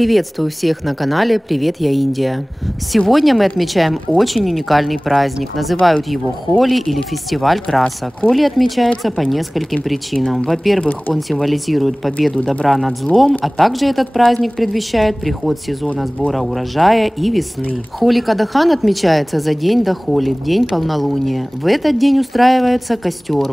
Приветствую всех на канале «Привет, я Индия». Сегодня мы отмечаем очень уникальный праздник. Называют его Холи или фестиваль красок. Холи отмечается по нескольким причинам. Во-первых, он символизирует победу добра над злом, а также этот праздник предвещает приход сезона сбора урожая и весны. Холи Кадахан отмечается за день до Холи, в день полнолуния. В этот день устраивается костер,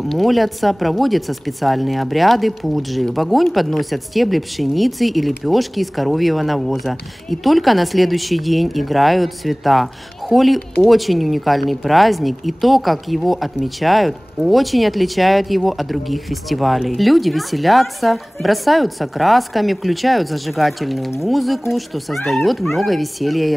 молятся, проводятся специальные обряды, пуджи. В огонь подносят стебли пшеницы и лепешки из коровьего навоза. И только на следующий день играют цвета. Холи очень уникальный праздник, и то, как его отмечают, очень отличает его от других фестивалей. Люди веселятся, бросаются красками, включают зажигательную музыку, что создает много веселья и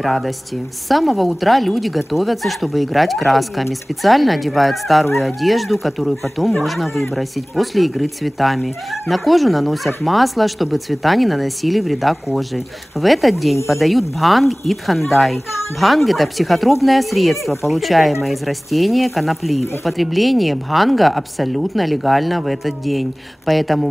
радости. С самого утра люди готовятся, чтобы играть красками, специально одевают старую одежду, которую потом можно выбросить после игры цветами. На кожу наносят масло, чтобы цвета не наносили вреда коже. В этот день подают бханг и тхандай. Бханг – это психотропное средство, получаемое из растения конопли. Употребление бханга Ханга абсолютно легально в этот день, поэтому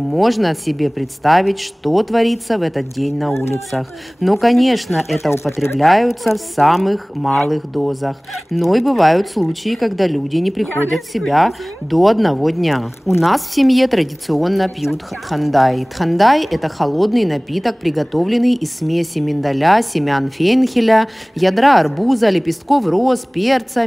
можно себе представить, что творится в этот день на улицах. Но, конечно, это употребляются в самых малых дозах, но и бывают случаи, когда люди не приходят в себя до одного дня. У нас в семье традиционно пьют тхандай. Тхандай – это холодный напиток, приготовленный из смеси миндаля, семян фенхеля, ядра арбуза, лепестков роз, перца,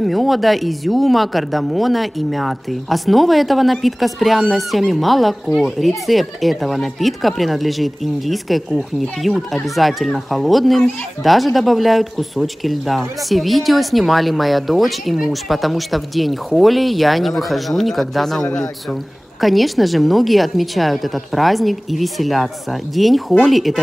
меда, изюма, кардамона и мяты. Основа этого напитка с пряностями – молоко. Рецепт этого напитка принадлежит индийской кухне. Пьют обязательно холодным, даже добавляют кусочки льда. Все видео снимали моя дочь и муж, потому что в день холи я не выхожу никогда на улицу. Конечно же, многие отмечают этот праздник и веселятся. День Холи – это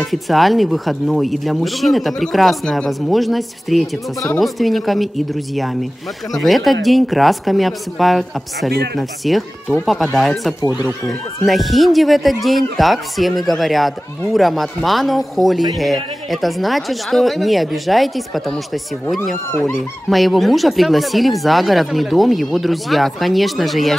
официальный выходной, и для мужчин это прекрасная возможность встретиться с родственниками и друзьями. В этот день красками обсыпают абсолютно всех, кто попадается под руку. На хинди в этот день так всем и говорят «Бура матмано холи хе». Это значит, что не обижайтесь, потому что сегодня Холи. Моего мужа пригласили в загородный дом его друзья. Конечно же, я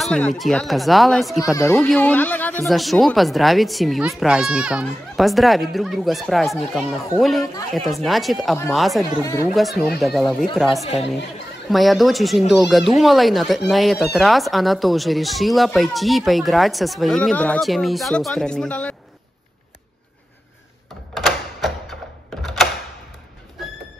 с ним идти отказалась, и по дороге он зашел поздравить семью с праздником. Поздравить друг друга с праздником на холле – это значит обмазать друг друга с ног до головы красками. Моя дочь очень долго думала, и на, на этот раз она тоже решила пойти и поиграть со своими братьями и сестрами.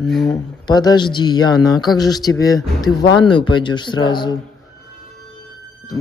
Ну, подожди, Яна, а как же ж тебе... Ты в ванную пойдешь сразу?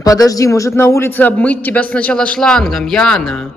Подожди, может на улице обмыть тебя сначала шлангом, Яна?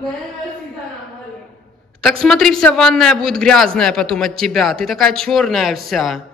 Так смотри, вся ванная будет грязная потом от тебя. Ты такая черная вся.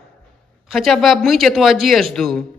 Хотя бы обмыть эту одежду.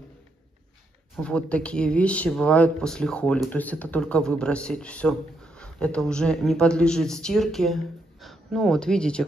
Вот такие вещи бывают после холи. То есть это только выбросить. Все. Это уже не подлежит стирке. Ну вот, видите,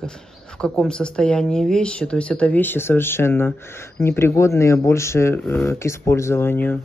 в каком состоянии вещи. То есть это вещи совершенно непригодные больше э, к использованию.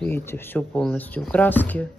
Видите, все полностью в краске.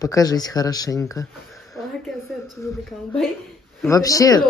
Покажись хорошенько. Вообще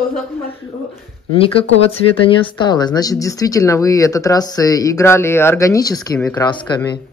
никакого цвета не осталось. Значит, действительно, вы этот раз э, играли органическими красками.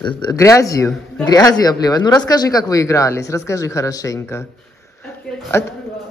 Грязью? Грязью обливать? Ну, расскажи, как вы игрались. Расскажи хорошенько. А,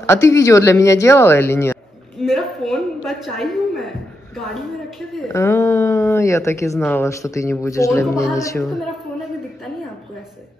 а ты видео для меня делала или нет? मेरा फोन बचाई हूँ मैं गाड़ी में रखे थे а, я так и знала, что ты не будешь для меня ничего.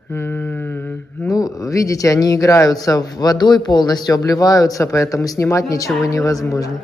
Ну, видите, они играются водой полностью, обливаются, поэтому снимать ничего невозможно.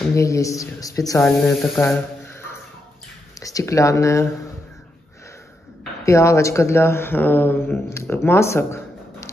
У меня есть специальная такая стеклянная пиалочка для э, масок.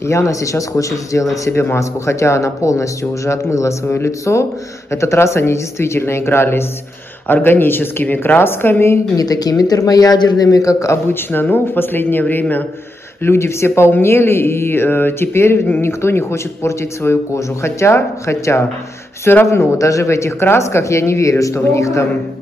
Яна сейчас хочет сделать себе маску, хотя она полностью уже отмыла свое лицо. Этот раз они действительно игрались органическими красками, не такими термоядерными, как обычно. Но в последнее время люди все поумнели, и э, теперь никто не хочет портить свою кожу. Хотя, хотя, все равно, даже в этих красках я не верю, что в них там...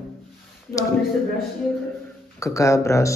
Какая браш?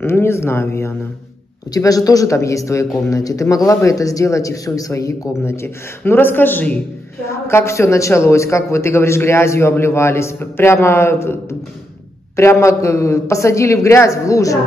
Ну, не знаю, Яна. У тебя же тоже там есть в твоей комнате. Ты могла бы это сделать и все и в своей комнате. Ну, расскажи, как все началось, как вот ты говоришь, грязью обливались, прямо, прямо посадили в грязь, в лужу.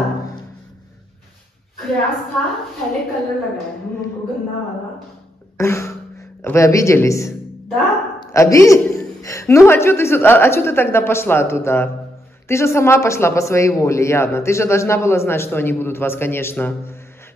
Вы обиделись? Да. Обиделись? Ну, а что ты, а, а ты тогда пошла туда? Ты же сама пошла по своей воле, Яна. Ты же должна была знать, что они будут вас, конечно.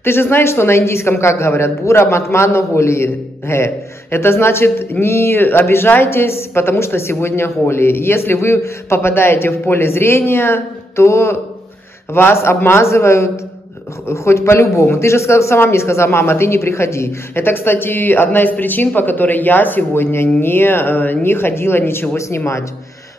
Ты же знаешь, что на индийском как говорят? Бура матмано голи. Ге. Это значит, не обижайтесь, потому что сегодня голи. Если вы попадаете в поле зрения, то вас обмазывают хоть по-любому. Ты же сама мне сказала, мама, ты не приходи. Это, кстати, одна из причин, по которой я сегодня не, э, не ходила ничего снимать.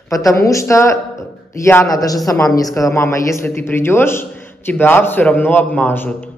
Потому что Яна даже сама мне сказала, мама, если ты придешь, тебя все равно обмажут.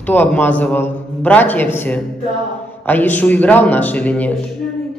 Кто обмазывал? Братья все? да А Ишу играл наш или нет?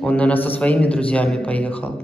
Он, наверное, со своими друзьями поехал.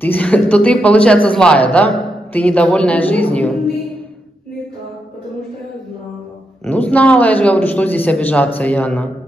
Ты, то ты, получается, злая, да? Ты недовольная жизнью? не не так потому что я знала Ну, знала, я же говорю, что здесь обижаться, Яна.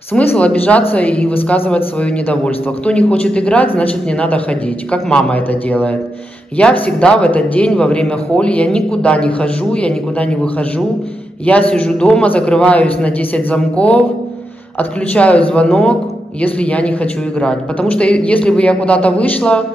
Смысл обижаться и высказывать свое недовольство. Кто не хочет играть, значит не надо ходить, как мама это делает. Я всегда в этот день во время холи, я никуда не хожу, я никуда не выхожу. Я сижу дома, закрываюсь на 10 замков, отключаю звонок, если я не хочу играть. Потому что если бы я куда-то вышла,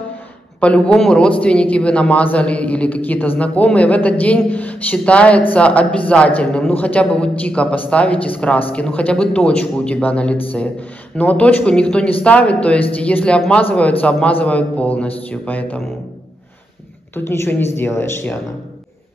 по-любому родственники бы намазали или какие-то знакомые. В этот день считается обязательным, ну хотя бы вот тика поставить из краски, ну хотя бы точку у тебя на лице. Но точку никто не ставит, то есть если обмазываются, обмазывают полностью, поэтому тут ничего не сделаешь, Яна.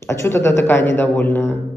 А что тогда такая недовольная?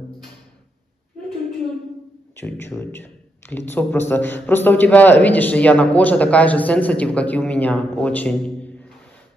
ну чуть-чуть Чуть-чуть. Лицо просто... Просто у тебя, видишь, Яна, кожа такая же сенситив, как и у меня, очень.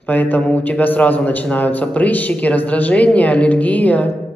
Поэтому у тебя сразу начинаются прыщики, раздражение, аллергия.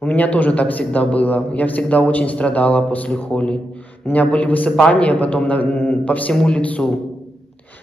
У меня тоже так всегда было. Я всегда очень страдала после холи. У меня были высыпания потом на- по всему лицу.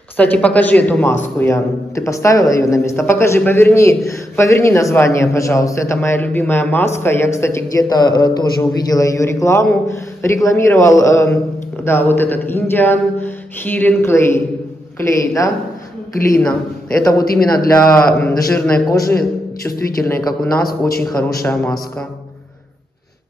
Кстати, покажи эту маску, Ян. Ты поставила ее на место? Покажи, поверни, поверни название, пожалуйста. Это моя любимая маска. Я, кстати, где-то э, тоже увидела ее рекламу. Рекламировал, э, да, вот этот Indian Healing Clay. Клей, да? Глина. Это вот именно для жирной кожи, чувствительной, как у нас, очень хорошая маска.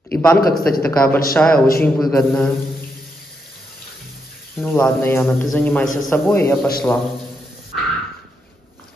И банка, кстати, такая большая, очень выгодная. Ну ладно, Яна, ты занимайся собой, я пошла.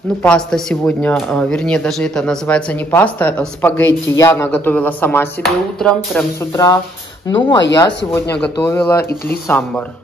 Ну, паста сегодня, а, вернее, даже это называется не паста, а спагетти. Яна готовила сама себе утром, прям с утра. Ну, а я сегодня готовила итли самбар.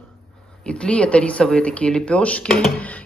Итли это рисовые такие лепешки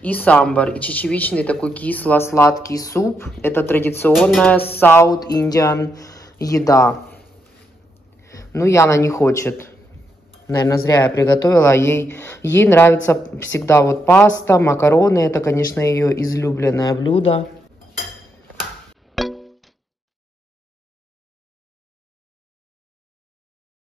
и самбар, и чечевичный такой кисло-сладкий суп. Это традиционная South Indian еда. Ну, Яна не хочет. Наверное, зря я приготовила. Ей, ей нравится всегда вот паста, макароны. Это, конечно, ее излюбленное блюдо.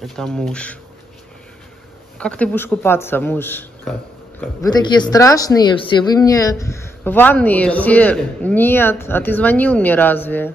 Это муж. Как ты будешь купаться, муж? Как? Как? Вы Как такие страшные все, вы мне ванные Ну, все... жалуетесь? Нет, а ты звонил мне разве?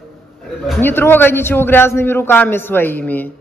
Не трогай ничего грязными руками своими.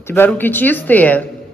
У тебя руки чистые?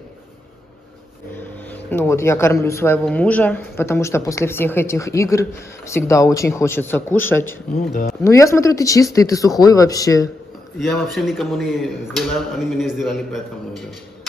Ну вот, я кормлю своего мужа, потому что после всех этих игр всегда очень хочется кушать. Ну да. Ну, я смотрю, ты чистый, ты сухой вообще. Я вообще никому не сделал, они мне сделали поэтому. да.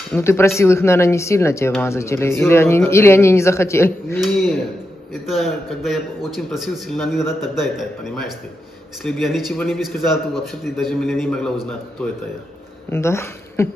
Ну, ты просил их, наверное, не сильно тебе мазать, или, или, они, равно, или они не захотели. Нет, это когда я очень просил сильно не надо, тогда это, понимаешь ты? Если бы я ничего не бы сказал, то вообще ты даже меня не могла узнать, кто это я. Да.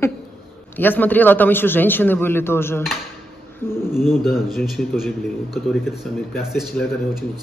Я смотрела, там еще женщины были тоже. Ну да, женщины тоже были, это самое, пясте человек, они очень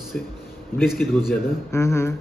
близкие друзья, да? Мгм.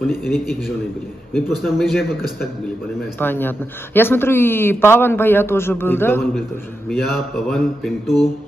У них, у них их жены были. Мы просто, мы же пока так были, понимаешь? Понятно. Я смотрю, и Паван Бая тоже был, И да? Паван был тоже. Я, Паван, Пинту,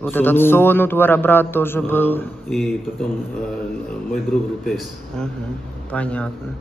Вот Сону, этот Сону, твора брат тоже был. и потом э, мой друг Рупес. Мгм. Понятно.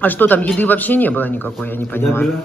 А что там, еды вообще не было никакой, я не понимаю. было?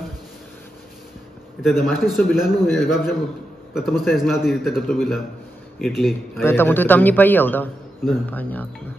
Это домашнее все было, ну, я вообще, потому что я знал, ты это готовила Итли. А Поэтому это ты там не поел, да? Да. Понятно.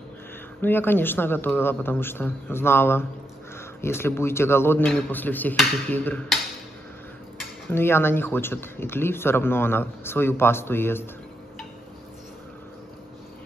Ну, я, конечно, готовила, потому что знала, если будете голодными после всех этих игр. Ну, и она не хочет итли, все равно она свою пасту ест.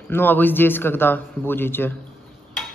Ну, а вы здесь когда будете?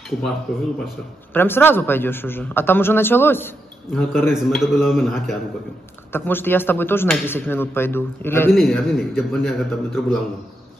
Купаться, купаться. Прям сразу пойдешь уже? А там уже началось? हाँ कर रहे हैं मैं तो बोला मैं नहा के आ रहा हूँ करके Так, может, я с тобой тоже на 10 минут пойду? अभी Или... नहीं अभी नहीं जब बन जाएगा तब मैं तेरे को बुलाऊंगा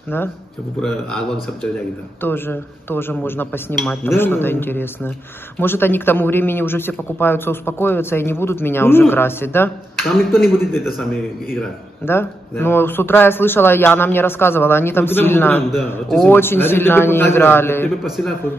да? Я бы про Агон Собчак-Ягида. Тоже, тоже можно поснимать, там да, что-то да. интересное. Может, они к тому времени уже все покупаются, успокоятся и не будут меня ну, уже красить, да? Там никто не будет это сами играть. Да? да? Но с утра я слышала, я, она мне рассказывала, они там ну, сильно, утром, да, очень, очень сильно они играли.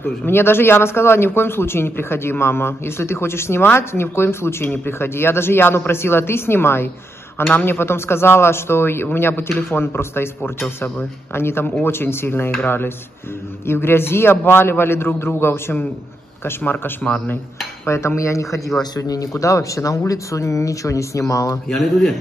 Тоже. Мне даже Яна сказала, ни в коем случае не приходи, мама. Если ты хочешь снимать, ни в коем случае не приходи. Я даже Яну просила, ты снимай. Она мне потом сказала, что у меня бы телефон просто испортился бы. Они там очень сильно игрались. Mm-hmm. И в грязи обваливали друг друга. В общем, кошмар кошмарный. Поэтому я не ходила сегодня никуда, вообще на улицу ничего не снимала. Я не туди?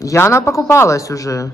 Яна покупалась уже.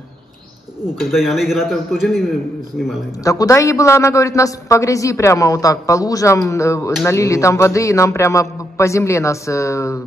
Когда Яна играла, то тоже не снимала. Да куда ей было, она говорит, нас по грязи прямо вот так, по лужам, э, налили mm -hmm. там воды, и нам прямо по земле нас э,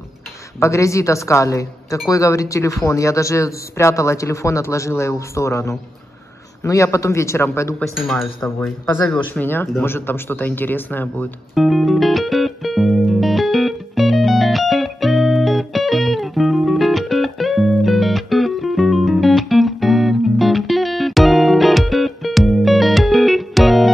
по грязи таскали. Какой, говорит, телефон. Я даже спрятала телефон, отложила его в сторону. Ну, я потом вечером пойду поснимаю с тобой. Позовешь меня, Да. может, там что-то интересное будет.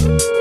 Thank you.